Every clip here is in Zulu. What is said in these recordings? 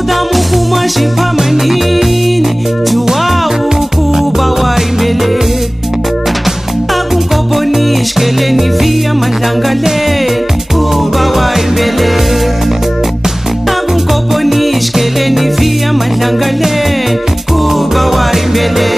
juda mukuma shiphamanini juwa ukuba wayimbele akunkoboni ishkeleni via mandlangaleni kuba wayimbele akunkoboni ishkeleni via mandlangaleni kuba wayimbele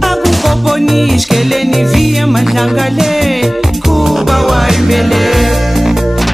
akunkoboni ishkeleni via mandlangaleni kuba wayimbele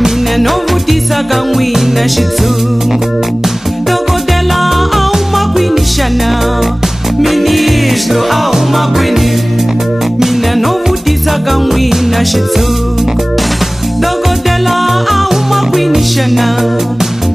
mina no vutisa ka n'wina xitshungu xitsungu dokodela a huma kwini xana?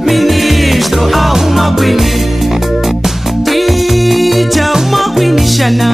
Ministro a huma kwini? Ticha huma kwini xana?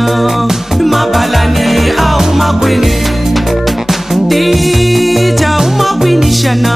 Mabalani a huma kwini? Ticha huma kwini xana?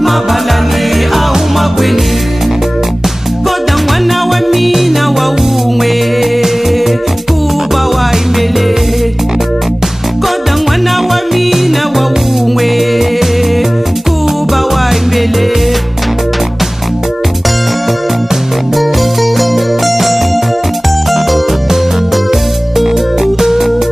Mabalani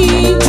You.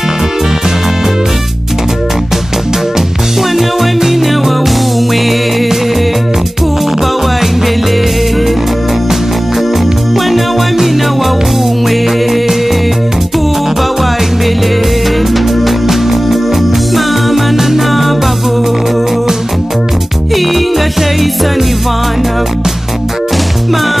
my